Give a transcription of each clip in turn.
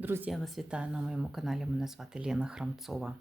Друзі, я вас вітаю на моєму каналі. Мене звати Лена Храмцова.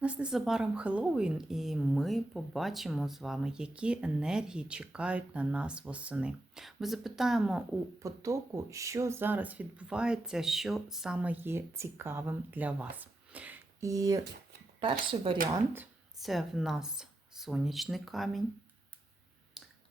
У нас незабаром Хеллоуін, і ми побачимо з вами, які енергії чекають на нас восени. Ми запитаємо у потоку, що зараз відбувається, що саме є цікавим для вас. І перший варіант це в нас сонячний камінь.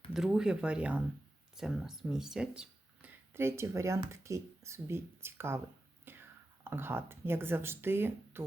Другий варіант це в нас місяць. Третій варіант такий собі цікавий. Агат. Як завжди, то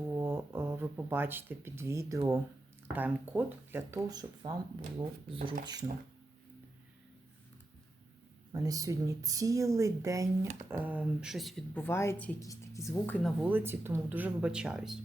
е, ви побачите під відео тайм-код для того, щоб вам було зручно. У мене сьогодні цілий день е, щось відбувається, якісь такі звуки на вулиці, тому дуже вибачаюсь.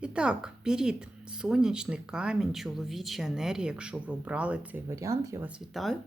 І так, пірід, сонячний камінь, чоловіча енергія. Якщо ви обрали цей варіант, я вас вітаю.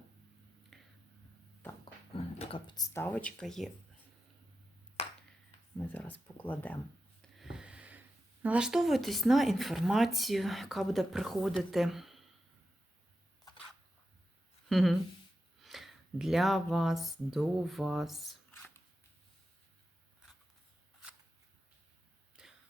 Так, у мене така підставочка є. Ми зараз покладемо. Налаштовуйтесь на інформацію, яка буде приходити для вас, до вас.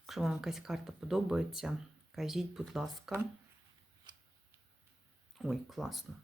Якщо вам якась карта подобається, кажіть, будь ласка. Ой, класно.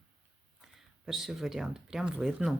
Перший варіант. Прям видно,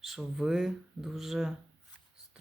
що ви дуже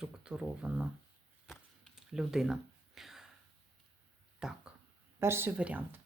структурована людина. Так, перший варіант.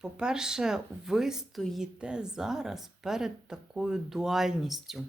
По-перше, ви стоїте зараз перед такою дуальністю.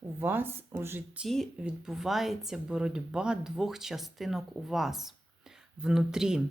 У вас у житті відбувається боротьба двох частинок у вас. Внутрі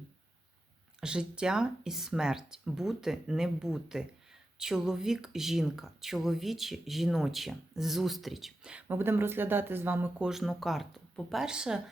життя і смерть, бути, не бути. Чоловік, жінка, чоловіче, жіноче, зустріч. Ми будемо розглядати з вами кожну карту. По-перше,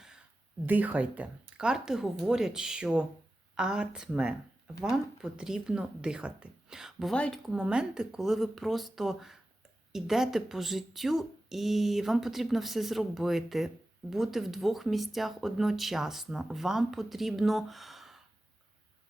дихайте. Карти говорять, що атме, вам потрібно дихати. Бувають моменти, коли ви просто йдете по життю і вам потрібно все зробити, бути в двох місцях одночасно. Вам потрібно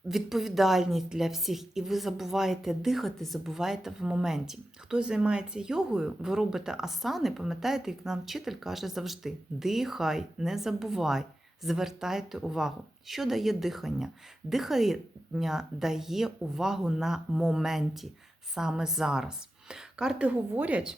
відповідальність для всіх, і ви забуваєте дихати, забуваєте в моменті. Хтось займається йогою, ви робите асани, пам'ятаєте, як нам вчитель каже завжди: дихай, не забувай, звертайте увагу. Що дає дихання? Дихання дає увагу на моменті, саме зараз. Карти говорять,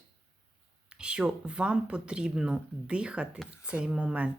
що вам потрібно дихати в цей момент.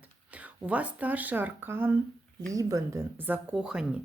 У вас старший аркан Лібенден, закохані.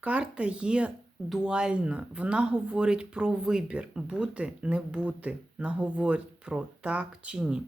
Карта є дуальною. Вона говорить про вибір, бути, не бути. Вона говорить про так чи ні.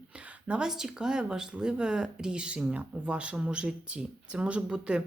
На вас чекає важливе рішення у вашому житті. Це може бути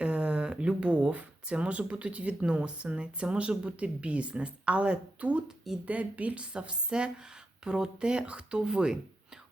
е, любов, це може бути відносини, це може бути бізнес. Але тут іде більш за все про те, хто ви.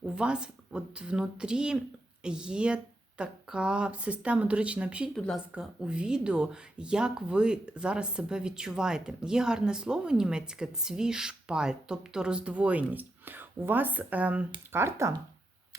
У вас от внутрі є така система, до речі, напишіть, будь ласка, у відео, як ви зараз себе відчуваєте. Є гарне слово німецьке цвішпаль, тобто роздвоєність. У вас ем, карта,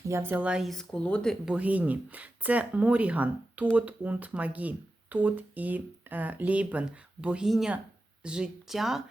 я взяла її з колоди богині. Це Моріган, Тот und Магі, Тот і е, Лейбен, богиня життя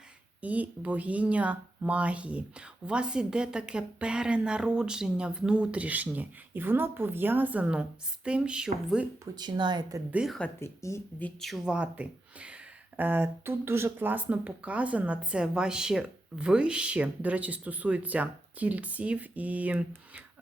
і богиня магії. У вас іде таке перенародження внутрішнє, і воно пов'язано з тим, що ви починаєте дихати і відчувати. Е, Тут дуже класно показано це ваші вищі, до речі, стосується тільців і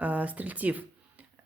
е, стрільців,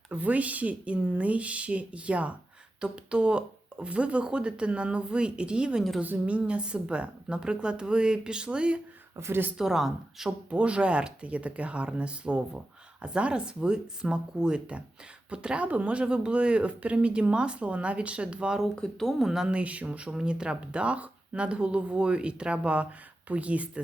вищі і нижчі я. Тобто ви виходите на новий рівень розуміння себе. Наприклад, ви пішли в ресторан, щоб пожерти, є таке гарне слово. А зараз ви смакуєте. Потреби, може, ви були в піраміді Маслова навіть ще два роки тому на нижчому, що мені треба дах над головою і треба поїсти.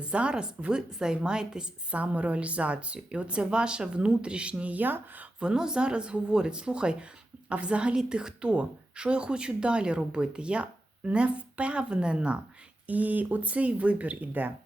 Зараз ви займаєтесь самореалізацією. І оце ваше внутрішнє я, воно зараз говорить: слухай, а взагалі ти хто? Що я хочу далі робити? Я не впевнена. І оцей вибір іде.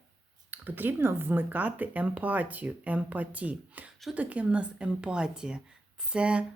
Потрібно вмикати емпатію, емпатії. Що таке в нас емпатія? Це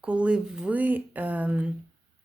коли ви ем,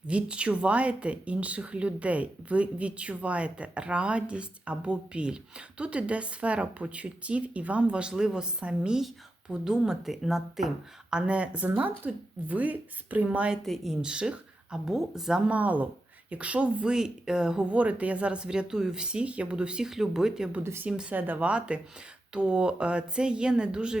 відчуваєте інших людей, ви відчуваєте радість або біль. Тут іде сфера почуттів, і вам важливо самій подумати над тим, а не занадто ви сприймаєте інших або замало. Якщо ви е, говорите, я зараз врятую всіх, я буду всіх любити, я буду всім все давати, то е, це є не дуже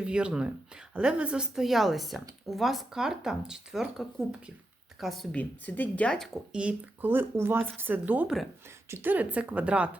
вірною. Але ви застоялися. У вас карта четверка кубків. Така собі. Сидить дядько, і коли у вас все добре, 4 це квадрат.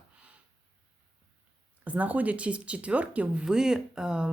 Знаходячись в четверки, ви е,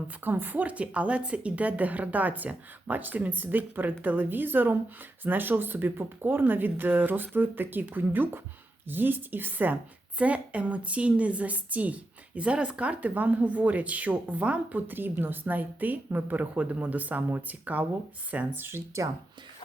в комфорті, але це іде деградація. Бачите, він сидить перед телевізором, знайшов собі попкорна, відростив такий кундюк, їсть і все. Це емоційний застій. І зараз карти вам говорять, що вам потрібно знайти, ми переходимо до самого цікавого, сенс життя.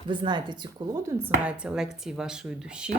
Ви знаєте цю колоду, називається лекції вашої душі.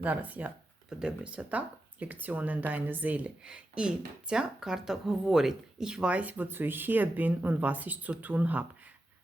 Зараз я подивлюся так. Лекціони deine Seele. І ця карта говорить: Ich weiß, wozu ich hier bin und was ich zu tun habe.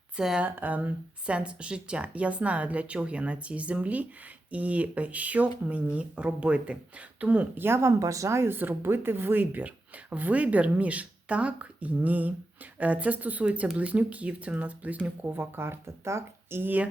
Це ем, сенс життя. Я знаю, для чого я на цій землі і е, що мені робити. Тому я вам бажаю зробити вибір. Вибір між так і ні. Е, Це стосується близнюків, це в нас близнюкова карта, так? І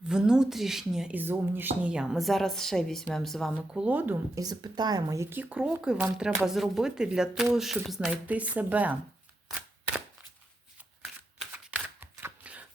внутрішнє і зовнішнє я. Ми зараз ще візьмемо з вами колоду і запитаємо, які кроки вам треба зробити для того, щоб знайти себе.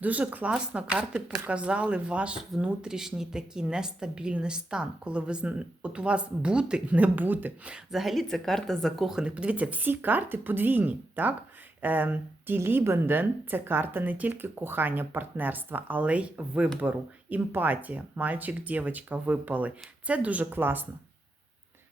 Дуже класно карти показали ваш внутрішній такий нестабільний стан, коли ви от у вас бути, не бути. Взагалі це карта закоханих. Подивіться, всі карти подвійні. так? Ем, Ті Лібенден це карта не тільки кохання, партнерства, але й вибору, емпатія, мальчик, дівчинка випали. Це дуже класно.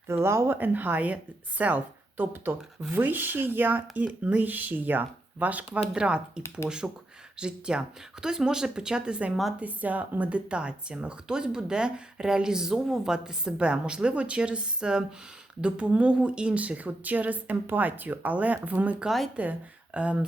The lower and higher self, тобто вище я і нижче я, ваш квадрат і пошук життя. Хтось може почати займатися медитаціями, хтось буде реалізовувати себе, можливо, через е, допомогу інших, от через емпатію, але вмикайте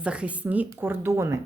захисні кордони.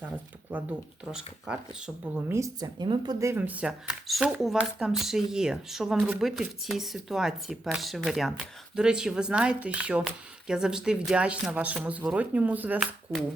Зараз покладу трошки карти, щоб було місце. І ми подивимося, що у вас там ще є, що вам робити в цій ситуації, перший варіант. До речі, ви знаєте, що я завжди вдячна вашому зворотньому зв'язку,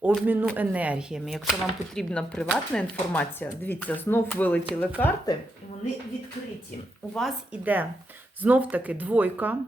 обміну енергіями. Якщо вам потрібна приватна інформація, дивіться, знов вилетіли карти, і вони відкриті. У вас іде знов таки двойка.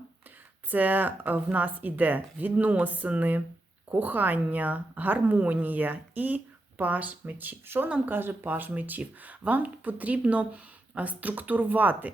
Це е, в нас іде відносини, кохання, гармонія і паж мечів. Що нам каже паж мечів? Вам потрібно е, структурувати.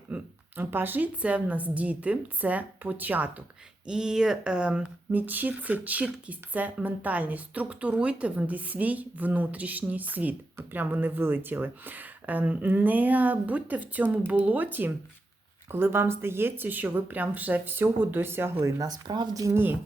Пажі це в нас діти, це початок. І е, мечі це чіткість, це ментальність. Структуруйте свій внутрішній світ. Прямо вони вилетіли. Е, не будьте в цьому болоті, коли вам здається, що ви прям вже всього досягли. Насправді ні.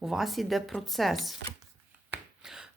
У вас йде процес.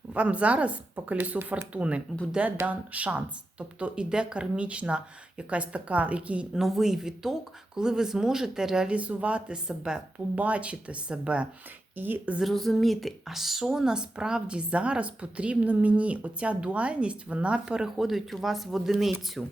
Вам зараз по колесу фортуни буде дан шанс. Тобто іде кармічна якась така, який новий віток, коли ви зможете реалізувати себе, побачити себе і зрозуміти, а що насправді зараз потрібно мені. Оця дуальність вона переходить у вас в одиницю.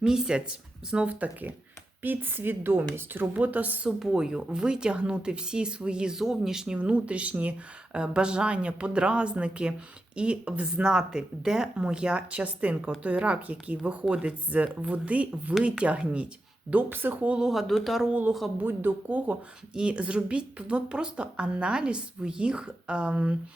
Місяць, знов таки. Підсвідомість, робота з собою, витягнути всі свої зовнішні, внутрішні е, бажання, подразники і взнати, де моя частинка. Той рак, який виходить з води, витягніть до психолога, до таролога, будь-до кого, і зробіть ну, просто аналіз своїх ем,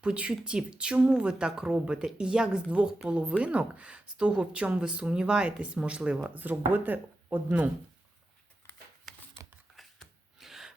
почуттів, чому ви так робите, і як з двох половинок, з того, в чому ви сумніваєтесь, можливо, зробити одну.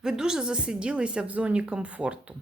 Ви дуже засиділися в зоні комфорту.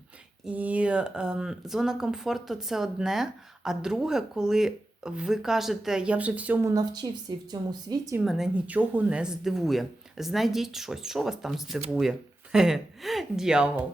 І ем, зона комфорту це одне, а друге, коли ви кажете, я вже всьому навчився і в цьому світі мене нічого не здивує. Знайдіть щось, що вас там здивує? Хе-хе, Дьявол.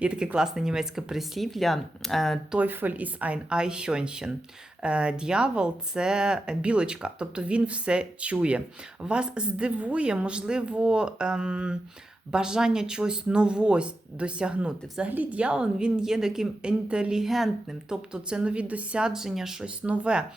Є таке класне німецьке прислів'я е, Teufel ist ein Eichhörnchen. Е, Дьявол це білочка, тобто він все чує. Вас здивує, можливо, ем, бажання чогось нового досягнути. Взагалі, дьявол він є таким інтелігентним, тобто це нові досядження, щось нове.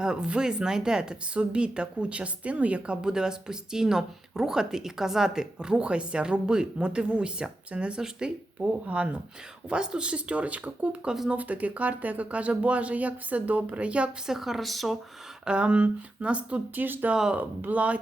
Е, ви знайдете в собі таку частину, яка буде вас постійно рухати і казати: рухайся, роби, мотивуйся. Це не завжди погано. У вас тут шестерочка кубка, знов таки карта, яка каже, Боже, як все добре, як все хорошо. Ем, у нас тут ті ж да, бла...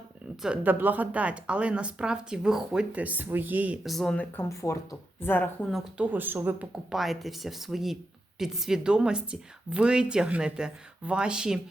да благодать, але насправді виходьте з своєї зони комфорту за рахунок того, що ви покупаєтеся в своїй підсвідомості, витягнете ваші.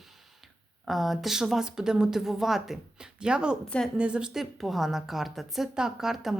Те, що вас буде мотивувати. Д'явол це не завжди погана карта. Це та карта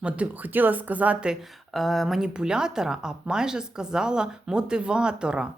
мотив... хотіла сказати е, маніпулятора, а майже сказала мотиватора.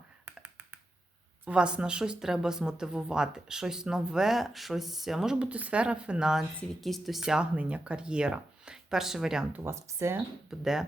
Вас на щось треба змотивувати. Щось нове, щось е, може бути сфера фінансів, якісь досягнення, кар'єра. Перший варіант у вас все буде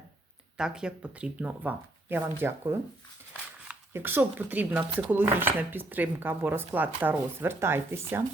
так, як потрібно вам. Я вам дякую. Якщо потрібна психологічна підтримка або розклад Таро, звертайтеся.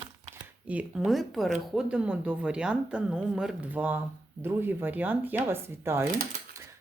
І ми переходимо до варіанта номер 2. Другий варіант. Я вас вітаю.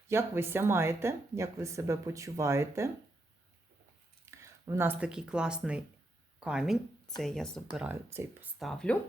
Як ви ся маєте? Як ви себе почуваєте? В нас такий класний камінь. Цей я забираю, цей поставлю.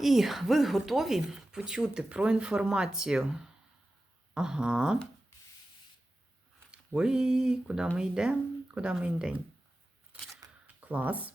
І ви готові почути про інформацію. Ага. Ой, куди ми йдемо? Куди ми йдемо? Клас.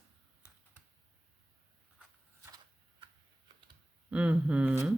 Угу.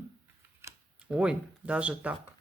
Ой, даже так.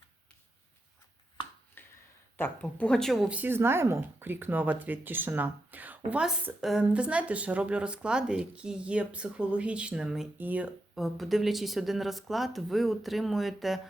Так, по Пугачову всі знаємо, крикнула в ответ тишина. У вас, е, ви знаєте, що роблю розклади, які є психологічними, і е, подивлячись один розклад, ви отримуєте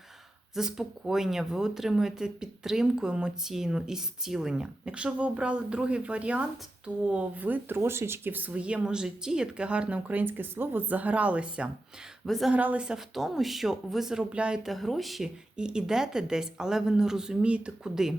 заспокоєння, ви отримуєте підтримку емоційну і зцілення. Якщо ви обрали другий варіант, то ви трошечки в своєму житті, є таке гарне українське слово, загралися. Ви загралися в тому, що ви заробляєте гроші і йдете десь, але ви не розумієте, куди.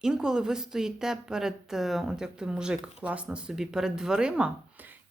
Інколи ви стоїте перед, е, от як той мужик класно собі, перед дверима,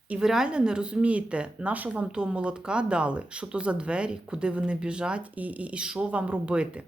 і ви реально не розумієте, на що вам того молотка дали, що то за двері, куди вони біжать і, і, і що вам робити.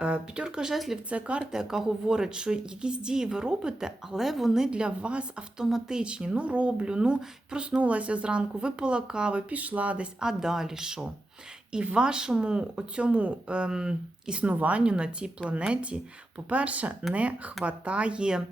Е, П'ятерка жезлів це карта, яка говорить, що якісь дії ви робите, але вони для вас автоматичні. Ну, роблю, ну, проснулася зранку, випила кави, пішла десь, а далі що? І вашому цьому ем, існуванню на цій планеті, по-перше, не хватає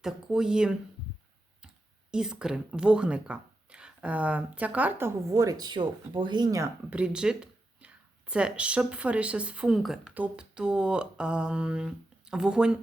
такої іскри, вогника. Е, Ця карта говорить, що богиня Бріджит це Schöpferisches Funke, тобто ем, вогонь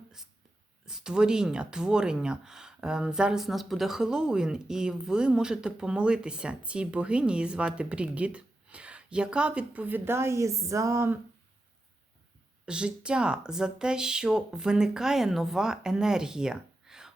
створіння, творення. Ем, зараз у нас буде Хеллоуін, і ви можете помолитися цій богині, її звати Брігіт, яка відповідає за життя, за те, що виникає нова енергія.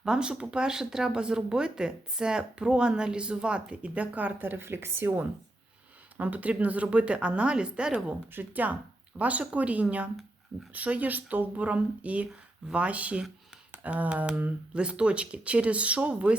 Вам, що, по-перше, треба зробити, це проаналізувати. Іде карта рефлексіон. Вам потрібно зробити аналіз дерево, життя, ваше коріння, що є стовбуром і ваші ем, листочки, через що ви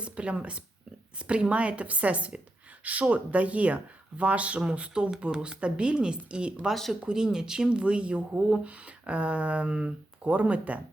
сприймаєте Всесвіт, що дає вашому стовбуру стабільність і ваше коріння, чим ви його ем, кормите.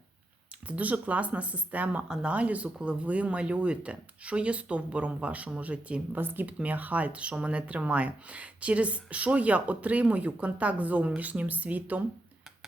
Це дуже класна система аналізу, коли ви малюєте, що є стовбуром в вашому житті. Gibt mir halt, що мене тримає. Через що я отримую контакт з зовнішнім світом,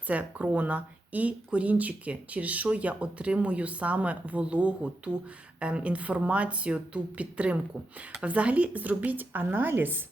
це крона, і корінчики, через що я отримую саме вологу, ту ем, інформацію, ту підтримку. Взагалі, зробіть аналіз,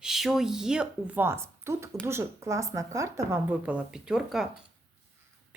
що є у вас. Тут дуже класна карта вам випала п'ятерка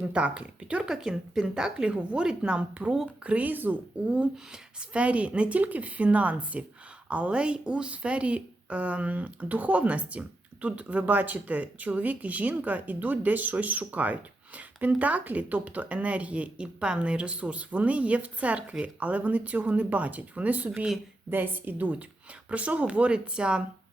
Пентаклі. П'ятерка Пентаклі говорить нам про кризу у сфері не тільки фінансів, але й у сфері ем, духовності. Тут ви бачите, чоловік і жінка йдуть десь щось шукають. Пентаклі, тобто енергія і певний ресурс, вони є в церкві, але вони цього не бачать. Вони собі десь ідуть. Про що говорить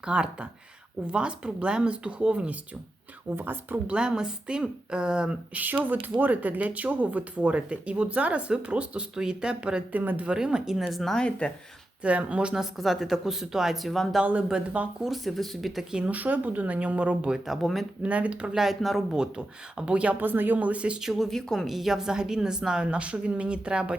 карта? У вас проблеми з духовністю. У вас проблеми з тим, е, що ви творите, для чого ви творите. І от зараз ви просто стоїте перед тими дверима і не знаєте, Це можна сказати таку ситуацію. Вам дали Б2 курс, і ви собі такий, ну що я буду на ньому робити? Або мене відправляють на роботу, або я познайомилася з чоловіком, і я взагалі не знаю, на що він мені треба,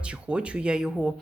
чи хочу я його.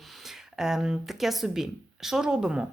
Ем, таке собі. Що робимо?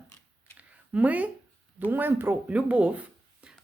Ми думаємо про любов.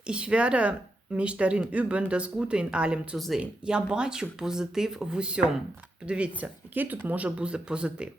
Ich werde mich darin üben, das Gute in allem zu sehen. Я бачу позитив в усьому. Подивіться, який тут може бути позитив.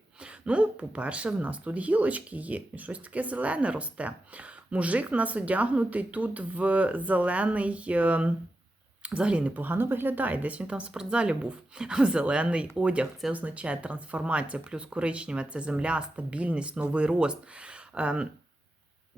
Ну, по-перше, в нас тут гілочки є, і щось таке зелене росте. Мужик в нас одягнутий тут в зелений. е, Взагалі непогано виглядає, десь він там в спортзалі був. Зелений одяг це означає трансформація, плюс коричневе це земля, стабільність, новий рост. Ем,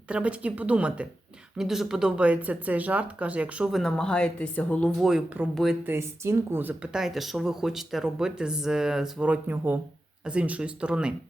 Треба тільки подумати. Мені дуже подобається цей жарт. Каже: якщо ви намагаєтеся головою пробити стінку, запитайте, що ви хочете робити з зворотнього, з іншої сторони.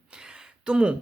Тому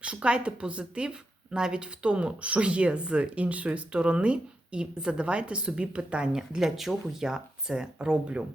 шукайте позитив навіть в тому, що є з іншої сторони, і задавайте собі питання, для чого я це роблю.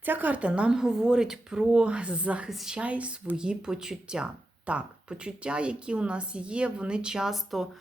Ця карта нам говорить про захищай свої почуття. Так, почуття, які у нас є, вони часто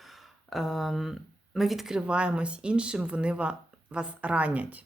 ем, ми відкриваємось іншим, вони вас ранять.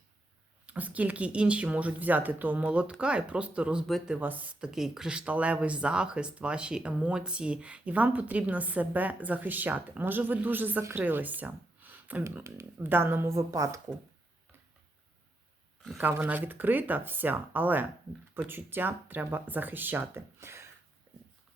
Оскільки інші можуть взяти того молотка і просто розбити вас такий кришталевий захист, ваші емоції, і вам потрібно себе захищати. Може, ви дуже закрилися в- в даному випадку, яка вона відкрита вся, але почуття треба захищати.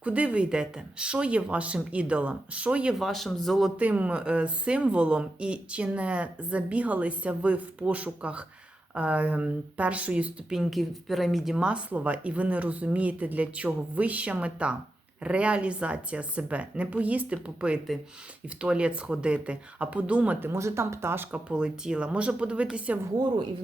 Куди ви йдете? Що є вашим ідолом? Що є вашим золотим е, символом? І чи не забігалися ви в пошуках е, першої ступіньки в піраміді Маслова, і ви не розумієте, для чого вища мета? Реалізація себе, не поїсти, попити і в туалет сходити, а подумати, може там пташка полетіла, може подивитися вгору і в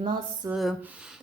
нас е,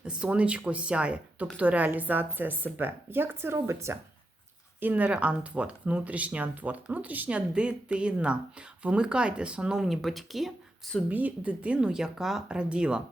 сонечко сяє, тобто реалізація себе. Як це робиться? Іннере антворд, внутрішній антворд, внутрішня дитина. Вмикайте, шановні батьки, в собі дитину, яка раділа.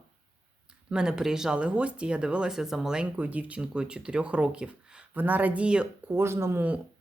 До мене приїжджали гості, я дивилася за маленькою дівчинкою 4 років. Вона радіє кожному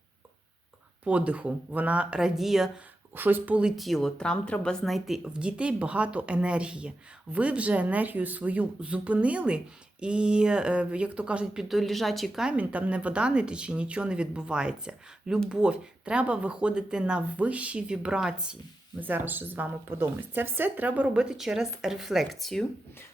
подиху, вона радіє, щось полетіло, там треба знайти. В дітей багато енергії. Ви вже енергію свою зупинили, і, е, як то кажуть, під той лежачий камінь там не вода не тече, нічого не відбувається. Любов, треба виходити на вищі вібрації. Ми зараз ще з вами подумаємо. Це все треба робити через рефлексію,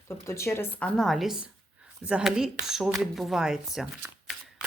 тобто через аналіз, взагалі, що відбувається.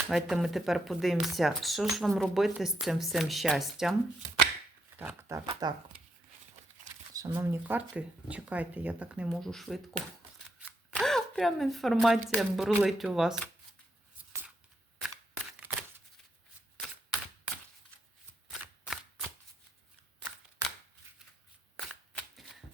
Давайте ми тепер подивимося, що ж вам робити з цим всім щастям. Так, так, так. Шановні карти, чекайте, я так не можу швидко. Прям інформація бурлить у вас.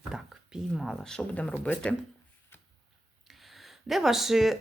Так, піймала. Що будемо робити? Де ваші е,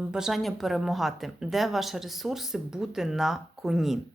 бажання перемагати? Де ваші ресурси бути на коні,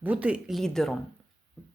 бути лідером?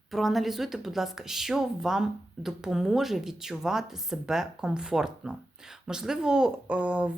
Проаналізуйте, будь ласка, що вам допоможе відчувати себе комфортно. Можливо, е,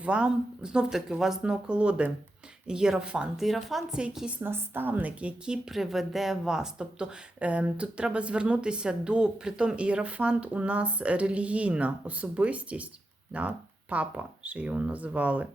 вам знов-таки у вас дно колоди Єрофант. Єрофант це якийсь наставник, який приведе вас. Тобто е, тут треба звернутися до, притом Єрофант у нас релігійна особистість, да? папа, що його називали,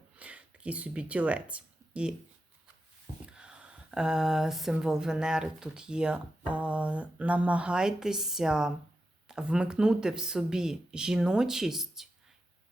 такий собі тілець. І символ Венери тут є. Е, намагайтеся вмикнути в собі жіночість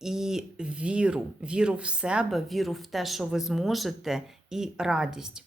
і віру, віру в себе, віру в те, що ви зможете, і радість.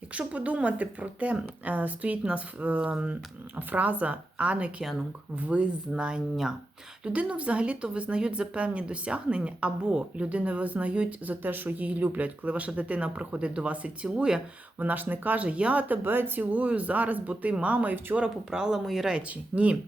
Якщо подумати про те, е, стоїть у нас е, фраза Anerkennung – визнання. Людину взагалі-то визнають за певні досягнення, або людину визнають за те, що її люблять. Коли ваша дитина приходить до вас і цілує, вона ж не каже: Я тебе цілую зараз, бо ти мама і вчора попрала мої речі. Ні.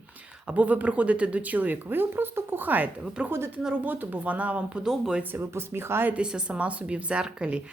Або ви приходите до чоловіка, ви його просто кохаєте. Ви приходите на роботу, бо вона вам подобається, ви посміхаєтеся сама собі в зеркалі.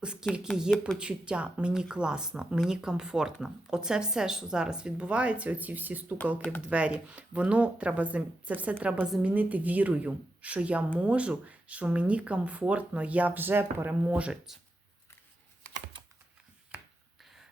Оскільки є почуття, мені класно, мені комфортно. Оце все, що зараз відбувається, оці всі стукалки в двері, воно треба це все треба замінити вірою, що я можу, що мені комфортно, я вже переможець.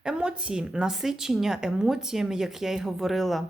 Емоції, насичення емоціями, як я й говорила,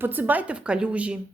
поцибайте в калюжі.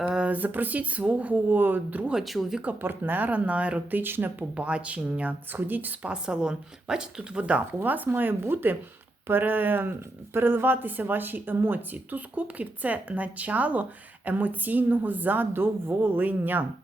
Е, Запросіть свого друга, чоловіка, партнера на еротичне побачення, сходіть в спа-салон. Бачите, тут вода. У вас має бути пере... переливатися ваші емоції. Туз кубків це начало емоційного задоволення,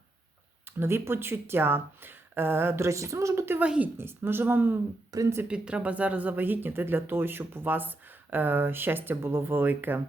нові почуття. Е, До речі, це може бути вагітність. Може, вам, в принципі, треба зараз завагітніти для того, щоб у вас е, щастя було велике.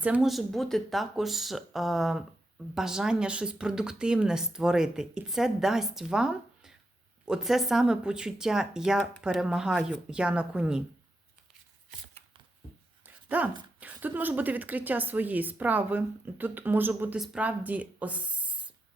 Це може бути також е, бажання щось продуктивне створити. І це дасть вам оце саме почуття Я перемагаю, я на коні. Так, тут може бути відкриття своєї справи, тут може бути справді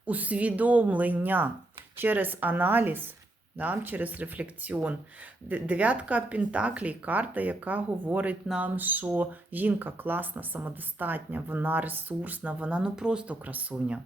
усвідомлення через аналіз, да, через рефлексіон. Дев'ятка Пентаклей, карта, яка говорить нам, що жінка класна, самодостатня, вона ресурсна, вона ну просто красуня.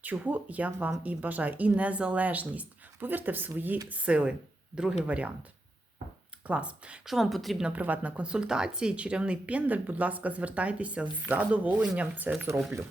Чого я вам і бажаю. І незалежність. Повірте в свої сили. Другий варіант. Клас. Якщо вам потрібна приватна консультація, чарівний пендель, будь ласка, звертайтеся з задоволенням це зроблю.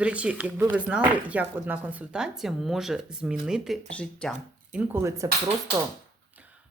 До речі, якби ви знали, як одна консультація може змінити життя. Інколи це просто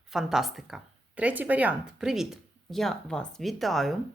фантастика. Третій варіант. Привіт! Я вас вітаю.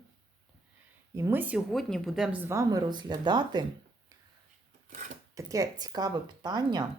І ми сьогодні будемо з вами розглядати таке цікаве питання,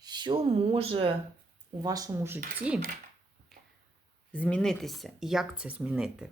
що може у вашому житті змінитися і як це змінити.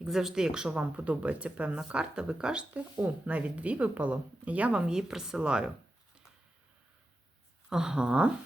Як завжди, якщо вам подобається певна карта, ви кажете, о, навіть дві випало, я вам її присилаю. Ага.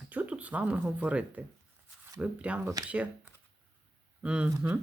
А що тут з вами говорити? Ви прям вообще. Угу.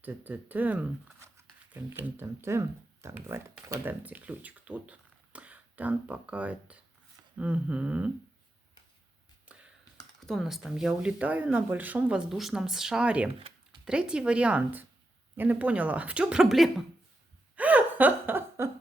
Ти-ти-тим. Тим-тим-тим-тим. Так, давайте покладемо цей ключик тут. Танпакайт. Угу. Кто у нас там? Я улетаю на большом воздушном шаре. Третий вариант. Я не поняла, в чем проблема?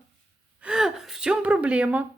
В чем проблема?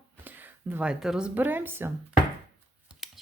Давайте розберемося.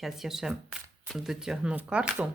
Зараз я ще дотягну карту.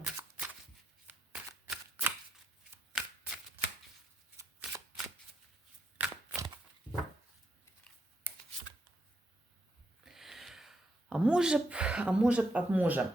А може б, а може б, а може.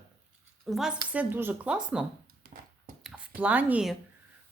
У вас все дуже класно в плані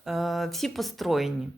е, всі построєні.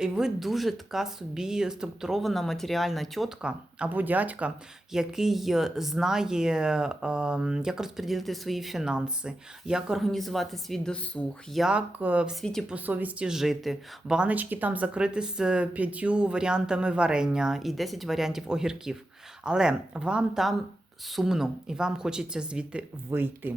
І ви дуже така собі структурована матеріальна тітка або дядька, який е, знає, е, як розподілити свої фінанси, як організувати свій досуг, як е, в світі по совісті жити. Баночки там закриті з п'ятью варіантами варення і 10 варіантів огірків. Але вам там сумно і вам хочеться звідти вийти.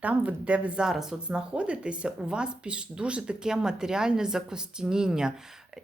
Там, де ви зараз от знаходитеся, у вас дуже таке матеріальне закостініння,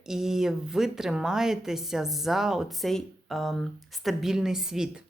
і ви тримаєтеся за оцей ем, стабільний світ.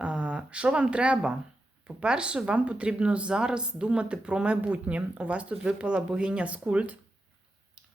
Е, що вам треба? По-перше, вам потрібно зараз думати про майбутнє. У вас тут випала богиня Скульт.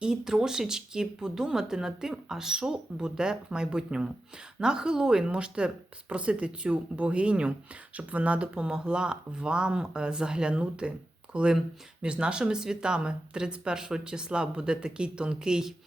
І трошечки подумати над тим, а що буде в майбутньому. На Хеллоїн можете спросити цю богиню, щоб вона допомогла вам е, заглянути, коли між нашими світами 31 числа буде такий тонкий,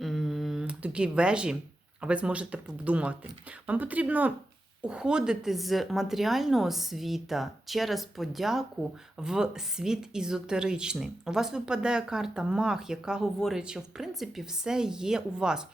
м, такий вежі, а ви зможете подумати. Вам потрібно уходити з матеріального світа через подяку в світ ізотеричний. У вас випадає карта Маг, яка говорить, що в принципі все є у вас.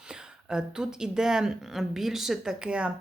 Е, Тут іде більше таке.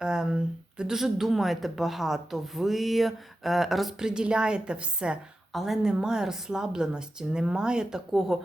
ем, Ви дуже думаєте багато, ви е, розподіляєте все, але немає розслабленості, немає такого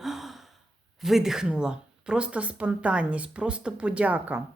видихнула. Просто спонтанність, просто подяка.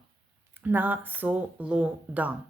Насолода.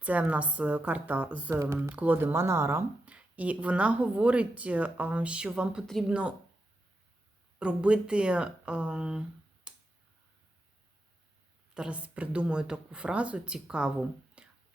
Це в нас е, карта з Клоди Манара. І вона говорить, е, що вам потрібно робити. ем, Зараз придумаю таку фразу цікаву.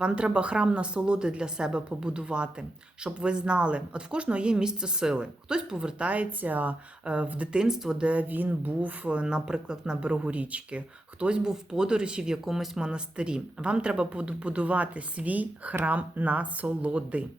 Вам треба храм насолоди для себе побудувати, щоб ви знали, от в кожного є місце сили. Хтось повертається е, в дитинство, де він був, е, наприклад, на берегу річки, хтось був в подорожі в якомусь монастирі. Вам треба побудувати свій храм насолоди.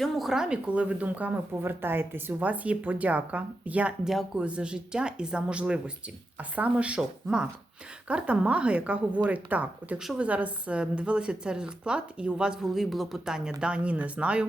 Цьому храмі, коли ви думками повертаєтесь, у вас є подяка. Я дякую за життя і за можливості. А саме що? Маг. Карта мага, яка говорить так: от якщо ви зараз е, дивилися цей розклад, і у вас в голові було питання да, ні, не знаю,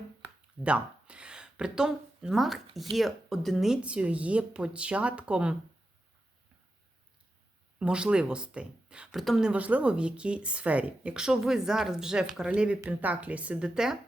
да. Притом маг є одиницею, є початком можливостей. Притом неважливо в якій сфері. Якщо ви зараз вже в королеві Пентаклі сидите,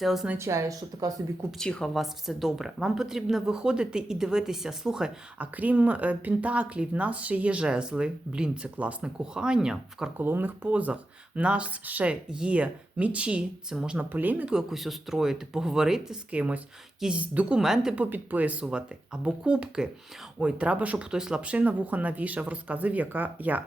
це означає, що така собі купчиха у вас все добре. Вам потрібно виходити і дивитися, слухай, а крім пентаклів, Пентаклі, в нас ще є жезли. Блін, це класне кохання в карколомних позах. В нас ще є мічі, це можна полеміку якусь устроїти, поговорити з кимось, якісь документи попідписувати, або кубки. Ой, треба, щоб хтось лапши на вухо навішав, розказав, яка я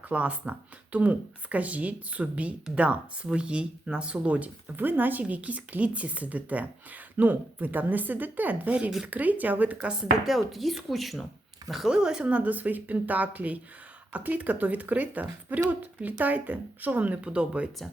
класна. Тому скажіть собі да своїй насолоді. Ви наче в якійсь клітці сидите. Ну, ви там не сидите, двері відкриті, а ви така сидите, от їй скучно. Нахилилася вона до своїх пентаклій, а клітка то відкрита. Вперед, літайте, що вам не подобається.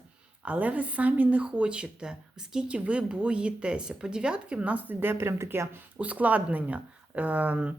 Але ви самі не хочете, оскільки ви боїтеся. По дев'ятки в нас йде прям таке ускладнення. Ем,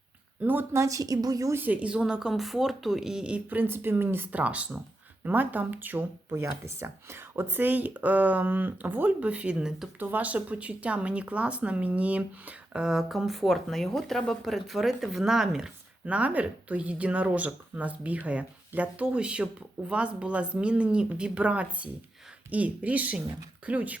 ну, от наче і боюся, і зона комфорту, і, і в принципі, мені страшно. Немає там чого боятися. Оцей ем, вольбефідний, тобто ваше почуття мені класно, мені е, комфортно, його треба перетворити в намір. Намір, то єдинорожок у нас бігає, для того, щоб у вас була змінені вібрації. І рішення, ключ.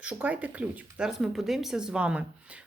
Шукайте ключ. Зараз ми подивимося з вами.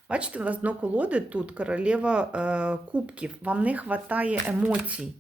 Бачите, у вас дно колоди тут королева е, кубків. Вам не вистачає емоцій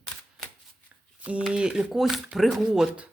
і якогось пригод.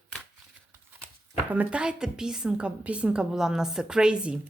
Пам'ятаєте, пісенька, пісенька була в нас Crazy?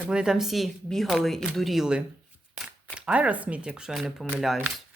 Як вони там всі бігали і дуріли. Айра Сміт, якщо я не помиляюсь.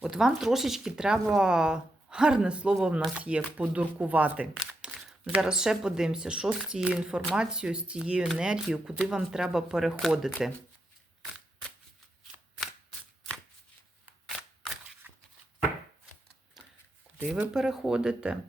От вам трошечки треба, гарне слово в нас є, подуркувати. Зараз ще подивимося, що з цією інформацією, з цією енергією, куди вам треба переходити. Куди ви переходите?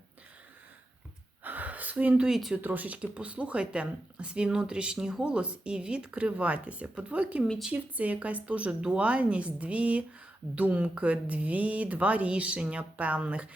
Свою інтуїцію трошечки послухайте, свій внутрішній голос і відкривайтеся. По двойки мечів це якась теж дуальність, дві думки, дві, два рішення певних.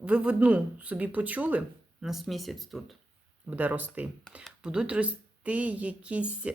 Ви в одну собі почули, нас місяць тут буде рости. Будуть рости якісь, е,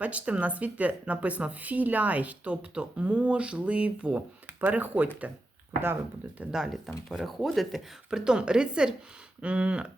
бачите, в нас відте написано філяй, тобто можливо. Переходьте. Куди ви будете далі там переходити? Притом, рицарь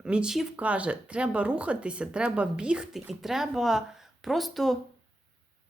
мічів каже, треба рухатися, треба бігти, і треба просто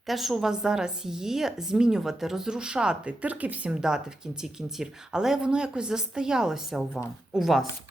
те, що у вас зараз є, змінювати, розрушати, тирки всім дати в кінці кінців, але воно якось застоялося у, вам, у вас.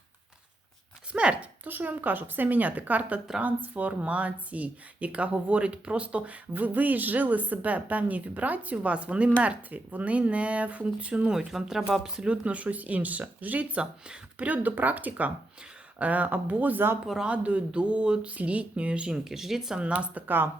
Смерть, то що я вам кажу, все міняти. Карта трансформації, яка говорить просто, ви, ви жили себе певні вібрації у вас, вони мертві, вони не функціонують. Вам треба абсолютно щось інше. Жіться вперед до практика. е, Або за порадою до літньої жінки. Жріця в нас така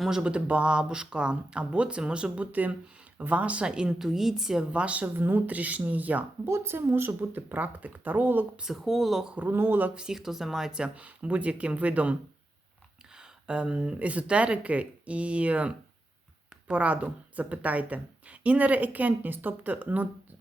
може бути бабушка, або це може бути ваша інтуїція, ваше внутрішнє я. Бо це може бути практик, таролог, психолог, рунолог, всі, хто займається будь-яким видом ем, езотерики і пораду запитайте. Інерекентність, тобто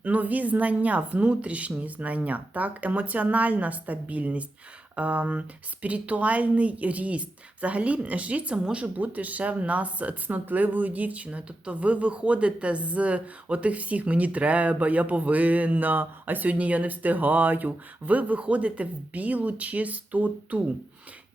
нові знання, внутрішні знання, так? емоціональна стабільність. Ем, спіритуальний ріст. Взагалі, жріця може бути ще в нас цнотливою дівчиною. Тобто ви виходите з отих всіх мені треба, я повинна, а сьогодні я не встигаю. Ви виходите в білу чистоту.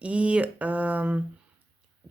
І ем,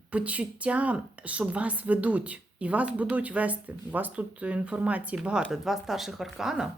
почуття, що вас ведуть, і вас будуть вести. У вас тут інформації багато. Два старших аркана.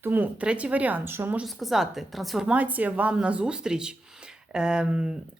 Тому третій варіант, що я можу сказати, трансформація вам на зустріч. Ем,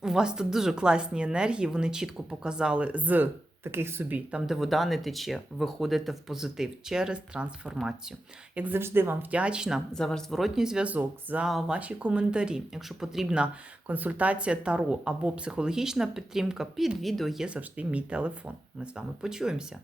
у вас тут дуже класні енергії, вони чітко показали з таких собі, там, де вода не тече, виходите в позитив через трансформацію. Як завжди, вам вдячна за ваш зворотній зв'язок, за ваші коментарі. Якщо потрібна консультація Таро або психологічна підтримка, під відео є завжди мій телефон. Ми з вами почуємося.